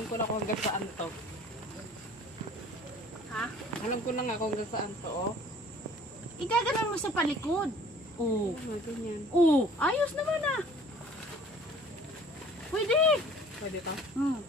alam ko na kung hanggang saan to. Ha? Alam ko na nga kung hanggang saan to, oh. Igaganon mo sa palikod. Oo. Oh, oh ganyan. Oo, ayos naman ah. Pwede. Pwede pa? Hmm.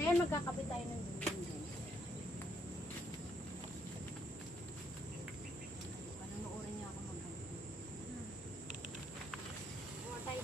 Ayan, magkakapit tayo ng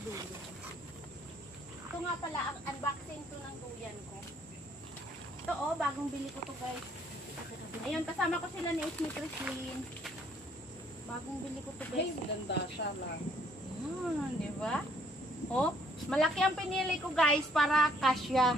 dulo. Ito nga pala, ang unboxing to ng duyan ko. Ito oh, bagong bili ko to guys. Ayun, kasama ko sila ni Esme Christine. Bagong bili ko to Ay, guys. ganda siya lang. Hmm, di ba? Oh, malaki ang pinili ko guys para kasya.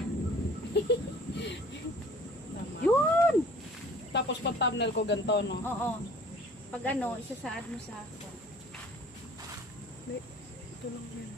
Yun! Tapos pag thumbnail ko ganito, no? Oo. Pag ano, isasaad mo sa ito lang yan.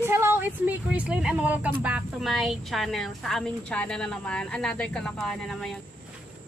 Hello, it's me, Chrislyn, and welcome back to my channel. Sa aming channel na naman. Another kalokohan na naman yun.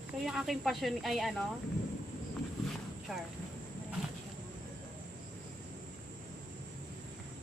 So, yung aking passion ay ano? Char.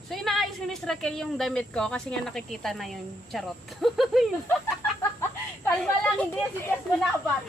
So, inaayos ni Miss Raquel yung damit ko kasi nga nakikita na yung charot. Kalma lang, hindi si Jess Banabat.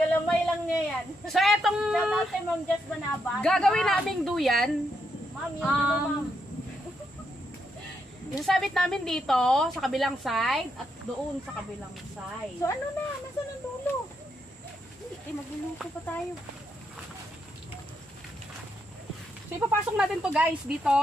Galamay lang niya yan. so, etong Shout out kay Ma'am Jess Banabat. gagawin naming duyan, Ma'am, yun Um, um, ma'am. isasabit namin dito sa kabilang side at doon sa kabilang side. So ano na? Nasaan ang dulo? Eh, magluluto pa tayo. So ipapasok natin to guys dito.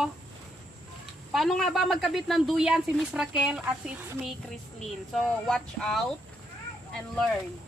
Paano nga ba magkabit ng duyan si Miss Raquel at si It's me, Chrislyn. So watch out and learn.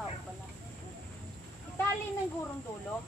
Tao pala. Itali ng gurong dulo.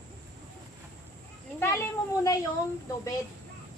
Itali mo muna yung lubid.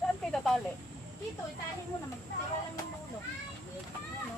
Saan kayo tatali? Dito, itali mo na. Magtira lang yung dulo. Ano?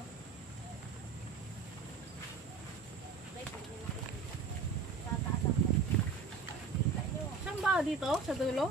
Saan ba? Dito? Sa dulo?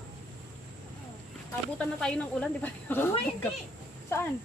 Abutan na tayo ng ulan, di ba? Oh, hindi. Saan?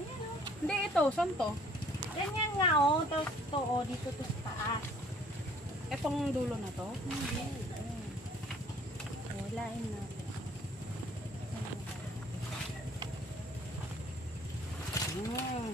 Ayan o. Hindi, ito. Saan to? Ganyan nga o. Tapos to o. Dito to taas. Itong dulo na to? Hindi. Walain natin. Hmm.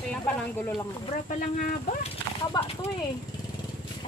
Kaya pa ng gulo lang. Sobra palang haba. Haba to eh.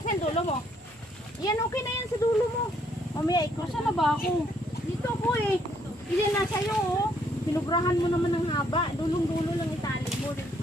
Asan dulo mo? Yan, okay na yan sa dulo mo. Mamaya, ikaw na ba ako? Dito ko eh. Hindi na sa'yo oh. Pinubrahan mo naman ng haba. Dulong-dulo lang itali mo. Yan.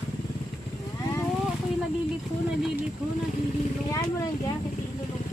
Ako'y nalilito, nalilito, nalilito. Hayaan mo lang dyan kasi ilulong.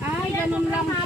Ay, ganun lang siya.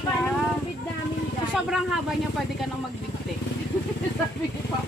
namin guys. sobrang haba niya, pwede ka nang magbigti. Sabi ko pa,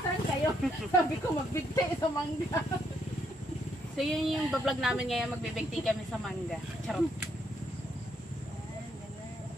Saan kayo? sabi ko magbigti sa mangga. so, yun yung bablog namin ngayon, magbibigti kami sa mangga. Charot.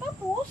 Tapos,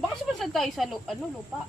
baka sumasad tayo sa lu- ano, lupa.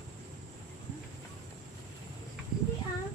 Hindi ah.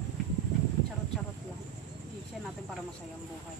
Charot-charot lang. Iisya natin para masayang buhay.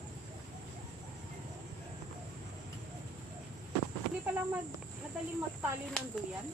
Hindi pala mag, madaling magtali ng duyan.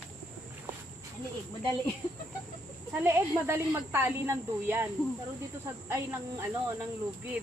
Aliig, madali. Sa leeg, madaling magtali ng duyan. Pero dito sa, ay, ng, ano, ng lubid.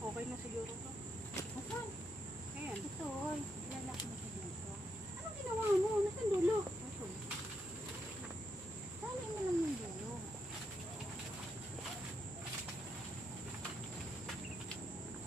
Okay na siguro to. Asan? Ayan. Ito, oy. Lalak mo sa dito. Anong ginawa mo? Nasaan dulo? Tali mo lang yung dulo.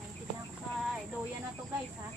Ay, tignan ko doyan na to guys ha.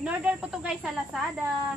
In-order ko to guys sa Lazada.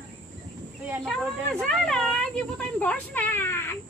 So yan, mag-order na kayo. Hindi po tayo endorsement!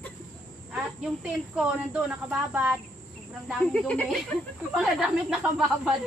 At yung tent ko nandoon nakababad. Sobrang daming dumi. Mga damit nakababad.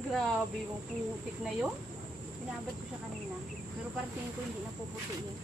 Grabe, yung putik na yun. Binabad ko siya kanina. Pero parang tingin ko hindi na puputi yun.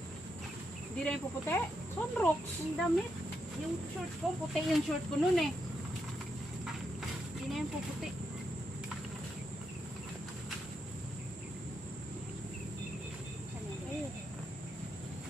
Hindi na yung puputi. Sunrocks. Yung damit. Yung short ko, puti yung short ko noon eh. Hindi na yung puputi. Ano yun? Ayun.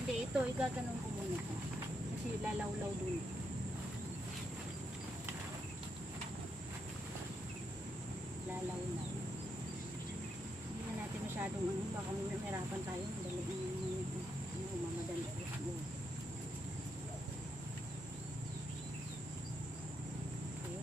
Hindi, ito, igaganon ko muna. Kasi lalawlaw dun. Lalawlaw. Hindi na natin masyadong ano, baka mahirapan tayo. Dali na yung ano, mamadali. Okay.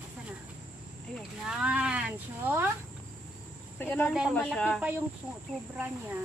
Asa na? Ganyan. So, So, ito ganun dahil malaki siya. pa yung sobra niya.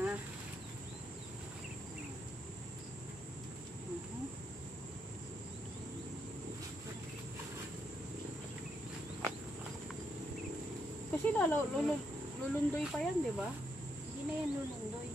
Kasi lalo, lulu, lulundoy pa yan, di ba? Hindi na yan lulundoy.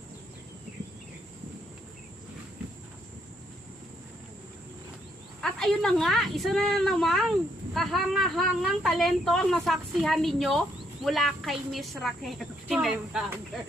At ayun na nga, isa na namang kahanga-hangang talento ang nasaksihan ninyo mula kay Miss Raquel Tinembager.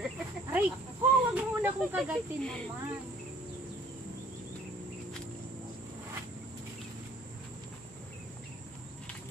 Aray, ko, wag mo muna kong kagatin naman.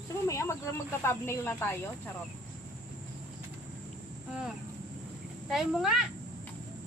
So mamaya mag magta-thumbnail na tayo, charot. Hmm. Try mo nga.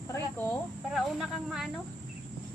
Try ko, Para una kang maano.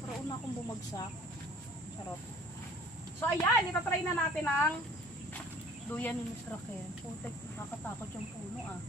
pero una akong bumagsak. Charot. So ayan, itatry na natin ang duyan ni Miss Raquel. Putek, nakakatakot yung puno ah.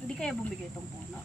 Hindi kaya bumigay itong puno.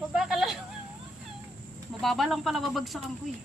Baba ka lang. Mababa lang pala babagsakan ko eh.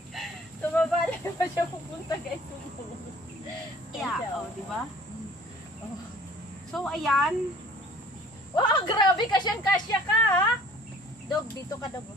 Sa baba lang pa siya pupunta guys. Yeah, oh, di ba? So ayan, Wow, grabe ka siyang kasya ka ha. Dog, dito ka dog.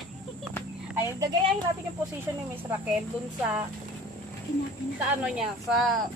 ay gagayahin natin yung position ni Miss Raquel dun sa sa ano niya, sa